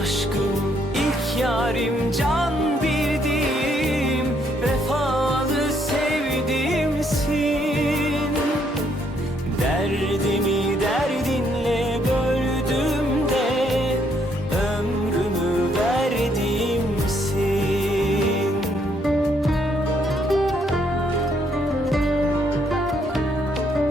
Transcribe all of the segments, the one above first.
aşkım ilk yarim can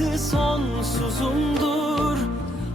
acısı sonsuzumdur.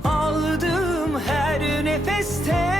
Aldığım her nefeste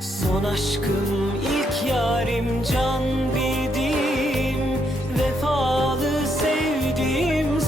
Son aşkım ilk yarim can bildiğim Vefalı sevdiğimsin.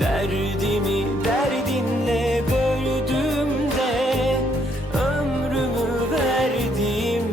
Derdimi derdinle böldüm de Ömrümü verdiğimsin.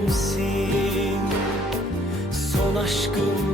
Son aşkım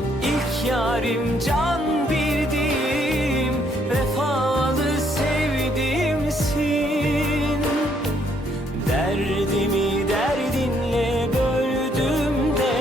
yarim can bildiğim vefalı sevdiğimsin Derdimi derdinle böldüm de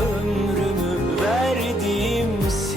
ömrümü verdiğimsin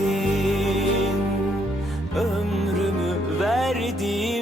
Ömrümü verdiğimsin